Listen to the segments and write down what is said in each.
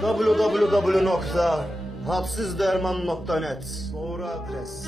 www.hadsizderman.net Doğru adres.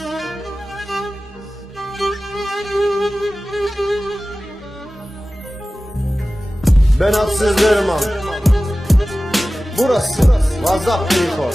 Ben Hadsiz Derman. Burası WhatsApp Record.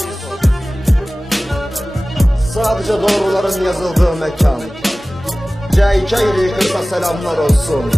Sadece doğruların yazıldığı mekan. CK ile kısa selamlar olsun.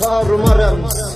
Taruma Remzi.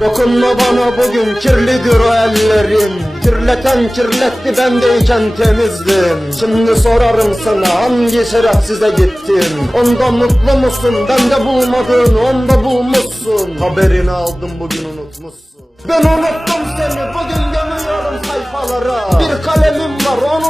Dokunma bana bugün kirlidir o ellerim Kirleten kirletti bendeyken temizdim. Şimdi sorarım sana hangi şerefsize gittim? Onda mutlu musun? Bende bulmadın onda bulmuşsun. Haberini aldım bugün unutmuşsun. Ben unuttum seni bugün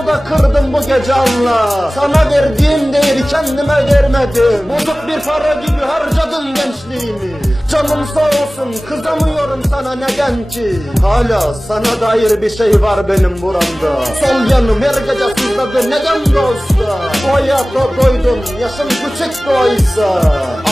onu da kırdım bu gece anla. Sana verdiğim değeri kendime vermedim. Bozuk bir para gibi harcadın gençliğimi. Canım sağ olsun kızamıyorum sana neden ki Hala sana dair bir şey var benim buramda. Sol yanım her gece sızladı neden dosta Bu hayata doydum yaşım küçük de oysa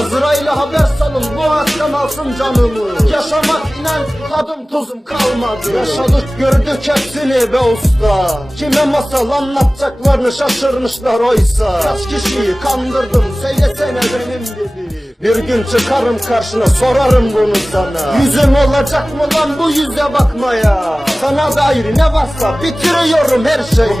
Azrail'e haber salın bu akşam alsın canımı Yaşamak inanç tadım tuzum kalmadı. Yaşadık gördük hepsini be usta. Kime masal anlatacaklarını şaşırmışlar oysa. Kaç kişiyi kandırdım söylesene benim gibi bir gün çıkarım karşına sorarım bunu sana. Yüzüm olacak mı lan bu yüze bakmaya? Sana dair ne varsa bitiriyorum her şeyi. Bu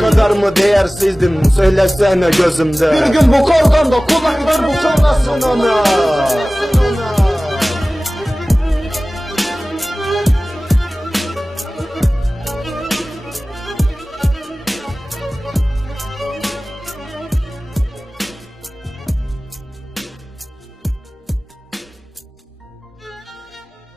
kadar mı değersizdim söylesene gözümde? Bir gün bu kordonda kulak ver bu konasın ona